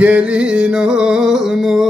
Gelin olmuş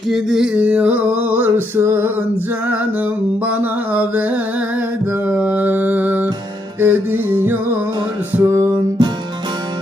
gidiyorsun canım bana veda ediyorsun.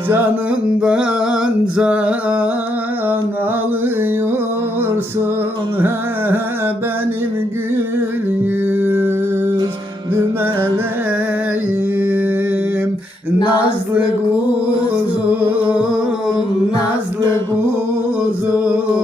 Canımdan can alıyorsun he benim gül yüzlü meleğim Nazlı kuzum, nazlı kuzum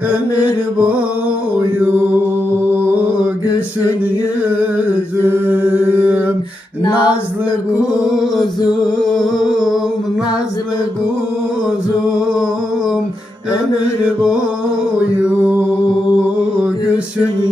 Ömür boyu gülsün yüzüm. Nazlı kuzum, nazlı kuzum Ömür boyu gülsün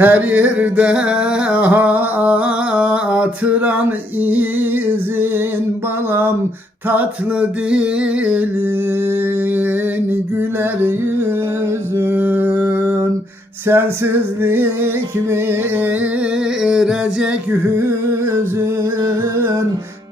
Her yerde hatıran izin balam tatlı dilin güler yüzün. Sensizlik verecek hüzün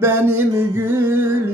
benim gül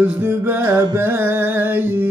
yüzlü bebeğim.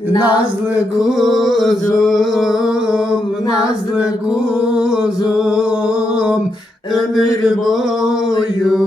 Nazlı kuzum, nazlı kuzum Ömür boyu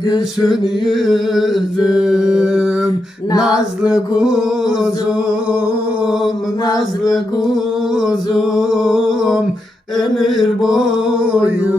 gülsün yüzüm. Nazlı kuzum, nazlı kuzum Ömür boyu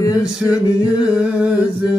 gülsün yüzüm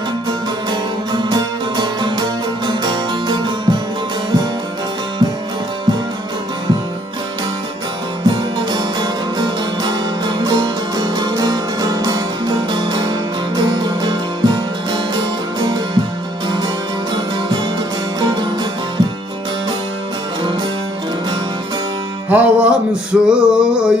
Havam suyum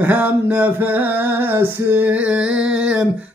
hem nefesim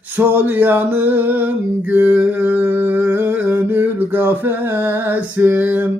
Sol yanım gönül kafesim.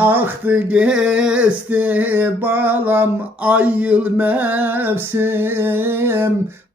Aktı geçti balam ay yıl mevsim.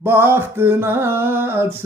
Baktın açık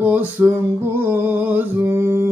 olsun kuzum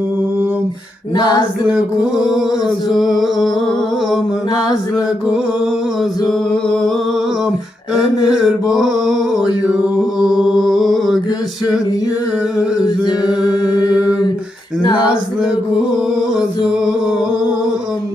Nazlı kuzum, nazlı kuzum. Ömür boyu gülsün yüzüm. Nazlı kuzum,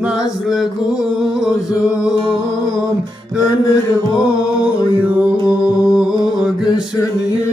nazlı kuzum. Ömür boyu gülsün yüzüm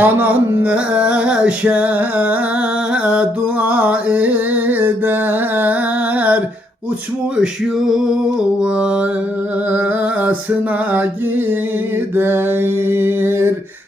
Anan neşe dua eder Uçmuş yuvasına gider.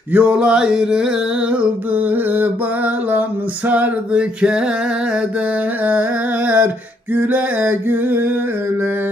Yol ayrıldı balam sardı keder Güle güle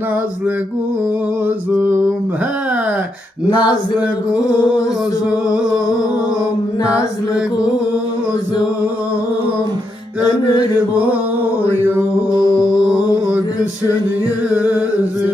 nazlı kuzum he. Nazlı kuzum, nazlı kuzum Ömür boyu gülsün yüzüm.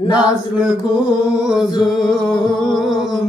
Nazlı kuzum,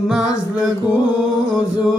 nazlı kuzum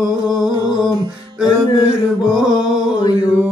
Ömür boyu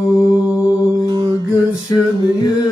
To the end.